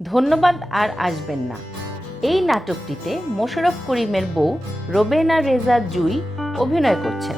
ধন্যবাদ আর আসবেন না। এই নাটকটিতে মোশারফ করিমের বউ রোবেনা রেজা জুই অভিনয় করছেন।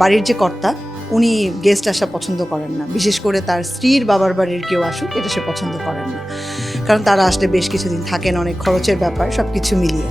বাড়ির যে কর্তা উনি গেস্ট আসা পছন্দ করেন না। বিশেষ করে তার স্ত্রীর বাবার বাড়ির কেউ আসুক এটা সে পছন্দ করেন না। কারণ তারা আসলে বেশ কিছুদিন থাকেন অনেক খরচের ব্যাপার সব কিছু মিলিয়ে।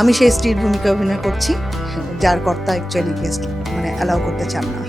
আমি সেই স্ত্রীর ভূমিকা অভিনয় করছি যার কর্তা অ্যাকচুয়ালি গেস্ট মানে অ্যালাউ করতে চান না।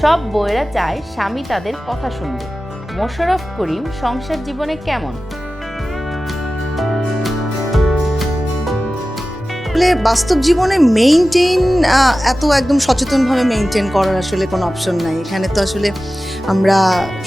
সব বউয়েরা চায় স্বামী তাদের কথা শুনবে। মোশাররফ করিম সংসার জীবনে কেমন? আসলে বাস্তব জীবনে মেইনটেইন এত একদম সচেতনভাবে মেইনটেইন করার আসলে কোনো অপশন নাই। এখানে তো আসলে আমরা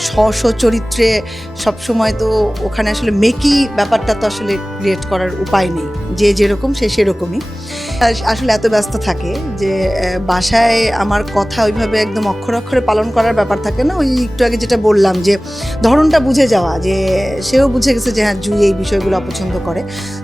স্ব চরিত্রে সবসময় তো ওখানে আসলে মেকি ব্যাপারটা তো আসলে ক্রিয়েট করার উপায় নেই। যে যেরকম, সে সেরকমই। আসলে এত ব্যস্ত থাকে যে বাসায় আমার কথা ওইভাবে একদম অক্ষর অক্ষরে পালন করার ব্যাপার থাকে না। ওই একটু আগে যেটা বললাম যে, ধরনটা বুঝে যাওয়া যে, সেও বুঝে গেছে যে হ্যাঁ জুই এই বিষয়গুলো অপছন্দ করে।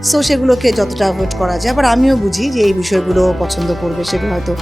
সো সেগুলোকে যতটা অ্যাভয়েড করা যায়। আবার আমিও বুঝি যে এই বিষয়গুলো পছন্দ করবে, সেগুলো হয়তো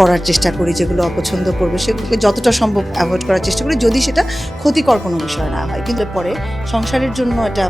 করার চেষ্টা করি, যেগুলো অপছন্দ করবে, সেগুলোকে যতটা সম্ভব অ্যাভয়েড করার চেষ্টা করি, যদি সেটা ক্ষতিকর কোনো বিষয় না হয়। কিন্তু পরে সংসারের জন্য এটা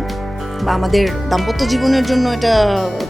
বা আমাদের দাম্পত্য জীবনের জন্য এটা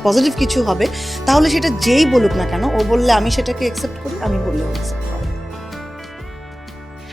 পজিটিভ কিছু হবে, তাহলে সেটা যেই বলুক না কেন, ও বললে আমি সেটাকে অ্যাকসেপ্ট করি, আমি বললেও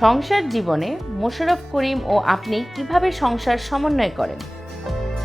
সংসার জীবনে মোশাররফ করিম ও আপনি কীভাবে সংসার সমন্বয় করেন?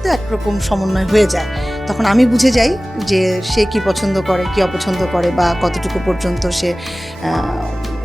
তো একরকম সমন্বয় হয়ে যায়। তখন আমি বুঝে যাই যে সে কি পছন্দ করে কি অপছন্দ করে বা কতটুকু পর্যন্ত সে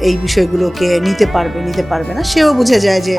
এই বিষয়গুলোকে নিতে পারবে নিতে পারবে না। সেও বুঝে যায় যে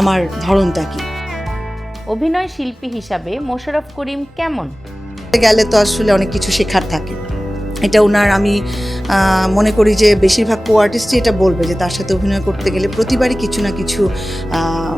আমার ধরনটা কি। অভিনয় শিল্পী হিসাবে মোশাররফ করিম কেমন? গেলে তো আসলে অনেক কিছু শেখার থাকে। এটা ওনার আমি মনে করি যে বেশিরভাগ কো আর্টিস্টই এটা বলবে যে তার সাথে অভিনয় করতে গেলে প্রতিবারই কিছু না কিছু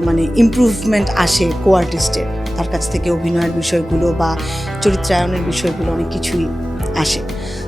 মানে ইমপ্রুভমেন্ট আসে কো আর্টিস্টের তার কাছ থেকে অভিনয়ের বিষয়গুলো বা চরিত্রায়নের বিষয়গুলো অনেক কিছুই আসে।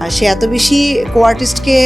আর সে এত বেশি কো আর্টিস্টকে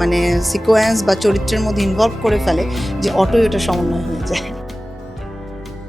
মানে সিকোয়েন্স বা চরিত্রের মধ্যে ইনভলভ করে ফেলে যে অটোই ওটা সমন্বয় হয়ে যায়।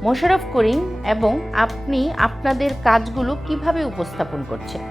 মোশাররফ করিম এবং আপনি আপনাদের কাজগুলো কীভাবে উপস্থাপন করছেন?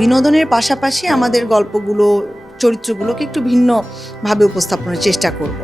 বিনোদনের পাশাপাশি আমাদের গল্পগুলো চরিত্রগুলোকে একটু ভিন্নভাবে উপস্থাপনের চেষ্টা করব।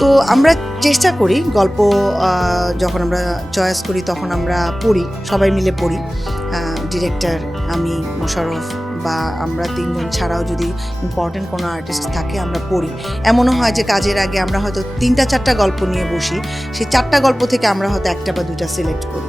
তো আমরা চেষ্টা করি গল্প যখন আমরা চয়েস করি তখন আমরা পড়ি, সবাই মিলে পড়ি। ডিরেক্টর, আমি, মোশাররফ বা আমরা তিনজন ছাড়াও যদি ইম্পর্টেন্ট কোনো আর্টিস্ট থাকে আমরা পড়ি। এমনও হয় যে কাজের আগে আমরা হয়তো তিনটা, চারটা গল্প নিয়ে বসি, সেই চারটা গল্প থেকে আমরা হয়তো একটা বা দুটা সিলেক্ট করি।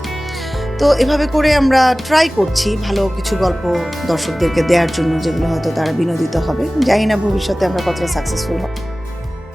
তো এভাবে করে আমরা ট্রাই করছি ভালো কিছু গল্প দর্শকদেরকে দেওয়ার জন্য, যেগুলো হয়তো তারা বিনোদিত হবে। জানি না ভবিষ্যতে আমরা কতটা সাকসেসফুল হব।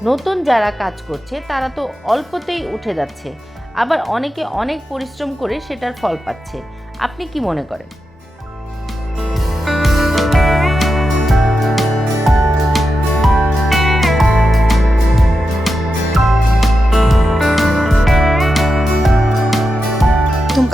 নতুন যারা কাজ করছে, তারা তো অল্পতেই উঠে যাচ্ছে। আবার অনেকে অনেক পরিশ্রম করে সেটার ফল পাচ্ছে। আপনি কি মনে করেন?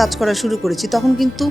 কাজ করা শুরু করেছি, তখন কিন্তু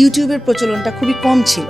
ইউটিউবের প্রচলনটা খুবই কম ছিল।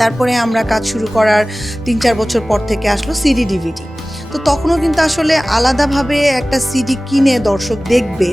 তারপরে আমরা কাজ শুরু করার তিন চার বছর পর থেকে আসলো সিডি ডিভিডি তো তখনও কিন্তু আসলে আলাদাভাবে একটা সিডি কিনে দর্শক দেখবে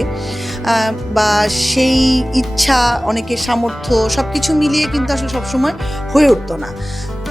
বা সেই ইচ্ছা, অনেকের সামর্থ্য সব কিছু মিলিয়ে কিন্তু আসলে সবসময় হয়ে উঠতো না।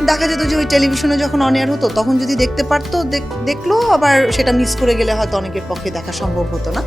দেখা যেত যে ওই টেলিভিশনে যখন অন এয়ার হতো, তখন যদি দেখতে পারতো, দেখ- দেখল, আবার সেটা মিস করে গেলে হয়তো অনেকের পক্ষে দেখা সম্ভব হতো না।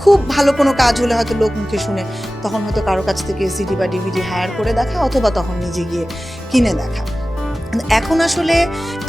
খুব ভালো কোনো কাজ হলে হয়তো লোক মুখে শুনে, তখন হয়তো কারও কাছ থেকে সিডি বা ডিভিডি হায়ার করে দেখা, অথবা তখন নিজে গিয়ে কিনে দেখা। এখন আসলে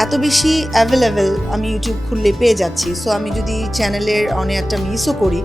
এত বেশি অ্যাভেলেবেল আমি ইউটিউব খুললে পেয়ে যাচ্ছি। সো আমি যদি চ্যানেলের অনেক একটা মিসও করি,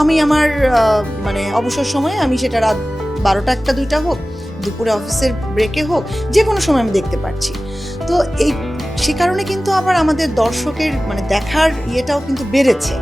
আমি আমার মানে অবসর সময়ে আমি সেটা রাত বারোটা একটা দুইটা হোক, দুপুরে অফিসের ব্রেকে হোক যে কোনো সময় আমি দেখতে পাচ্ছি তো এই, সে কারণে কিন্তু আবার আমাদের দর্শকের মানে দেখার ইয়েটাও কিন্তু বেড়েছে।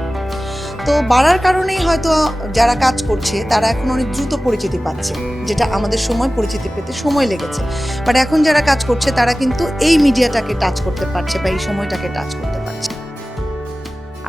তো বাড়ার কারণেই হয়তো যারা কাজ করছে তারা এখন অনেক দ্রুত পরিচিতি পাচ্ছে যেটা আমাদের সময় পরিচিতি পেতে সময় লেগেছে। বাট এখন যারা কাজ করছে তারা কিন্তু এই মিডিয়াটাকে টাচ করতে পারছে বা এই সময়টাকে টাচ করতে পারছে।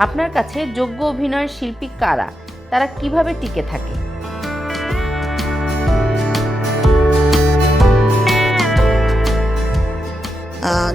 আপনার কাছে যোগ্য অভিনয়ের শিল্পী কারা? তারা কীভাবে টিকে থাকে?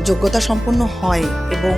যোগ্যতা সম্পন্ন হয় এবং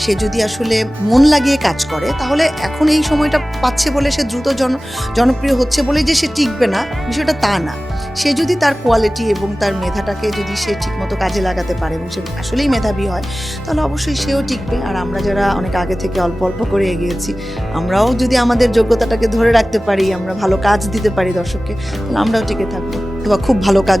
সে যদি আসলে মন লাগিয়ে কাজ করে, তাহলে এখন এই সময়টা পাচ্ছে বলে সে দ্রুত জন, জনপ্রিয় হচ্ছে বলে যে সে টিকবে না, বিষয়টা তা না। সে যদি তার কোয়ালিটি এবং তার মেধাটাকে যদি সে ঠিকমতো কাজে লাগাতে পারে এবং সে আসলেই মেধাবী হয়, তাহলে অবশ্যই সেও টিকবে। আর আমরা যারা অনেক আগে থেকে অল্প অল্প করে এগিয়েছি, আমরাও যদি আমাদের যোগ্যতাটাকে ধরে রাখতে পারি, আমরা ভালো কাজ দিতে পারি দর্শককে, তাহলে আমরাও টিকে থাকব। বা খুব ভালো কাজ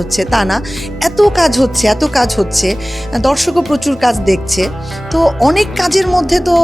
হচ্ছে, তা না। এত কাজ হচ্ছে, এত কাজ হচ্ছে, দর্শকও প্রচুর কাজ দেখছে। তো অনেক কাজের মধ্যে তো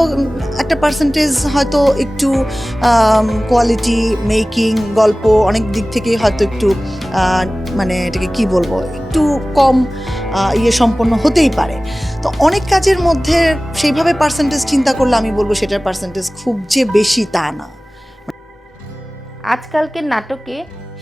একটা পার্সেন্টেজ হয়তো একটু কোয়ালিটি মেকিং গল্প অনেক দিক থেকেই হয়তো একটু মানে এটাকে কি বলব, একটু কম ইয়ে সম্পন্ন হতেই পারে। তো অনেক কাজের মধ্যে সেইভাবে পার্সেন্টেজ চিন্তা করলে আমি বলব সেটার পার্সেন্টেজ খুব যে বেশি তা না। আজকালকের নাটকে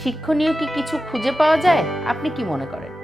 শিক্ষণীয় কি কিছু খুঁজে পাওয়া যায়? আপনি কি মনে করেন?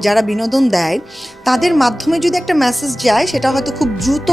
যারা বিনোদন দেয়, তাদের মাধ্যমে যদি একটা মেসেজ যায়, সেটা হয়তো খুব দ্রুত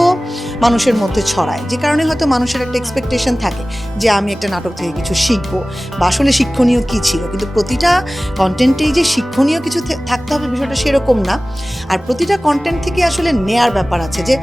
মানুষের মধ্যে ছড়ায়। যে কারণে হয়তো মানুষের একটা এক্সপেকটেশন থাকে যে, আমি একটা নাটক থেকে কিছু শিখব। বা আসলে শিক্ষণীয় কী ছিল? কিন্তু প্রতিটা কন্টেন্টেই যে শিক্ষণীয় কিছু থাকতে হবে বিষয়টা সেরকম না। আর প্রতিটা কন্টেন্ট থেকে আসলে নেয়ার ব্যাপার আছে যে,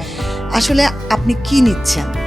আসলে আপনি কি নিচ্ছেন?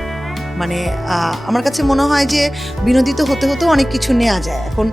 মানে আমার কাছে মনে হয় যে বিনোদিত হতে হতেও অনেক কিছু নেওয়া যায়। এখন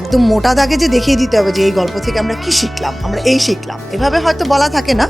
একদম মোটা দাগে যে দেখিয়ে দিতে হবে যে এই গল্প থেকে আমরা কি শিখলাম, আমরা এই শিখলাম। এভাবে হয়তো বলা থাকে না,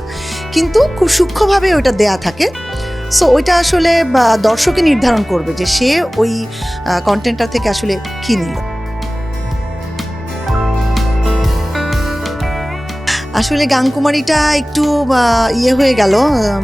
কিন্তু খুব সূক্ষ্মভাবে ওইটা দেয়া থাকে। সো ওইটা আসলে দর্শকে নির্ধারণ করবে যে সে ওই কন্টেন্টটা থেকে আসলে কী নিল। আসলে গাংকুমারিটা একটু ইয়ে হয়ে গেল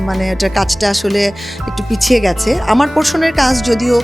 মানে ওটার কাজটা আসলে একটু পিছিয়ে গেছে। আমার পোর্শনের কাজ যদিও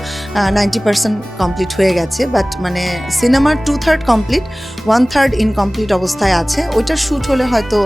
নাইনটি পার্সেন্ট কমপ্লিট হয়ে গেছে, বাট মানে সিনেমার two third complete one third incomplete অবস্থায় আছে। ওইটা শ্যুট হলে হয়তো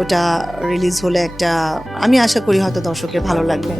ওটা রিলিজ হলে একটা, আমি আশা করি হয়তো দর্শকের ভালো লাগবে।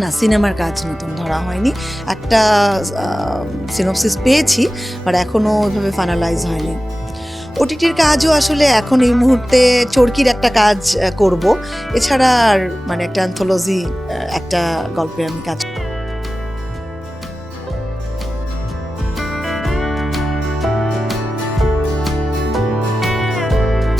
না, সিনেমার কাজ নতুন ধরা হয়নি। একটা সিনোপসিস পেয়েছি, বাট এখনও ওইভাবে ফাইনালাইজ হয়নি। ওটিটির কাজও আসলে এখন এই মুহূর্তে চরকির একটা কাজ করব। এছাড়া আর মানে একটা অ্যান্থোলজি একটা গল্পে আমি কাজ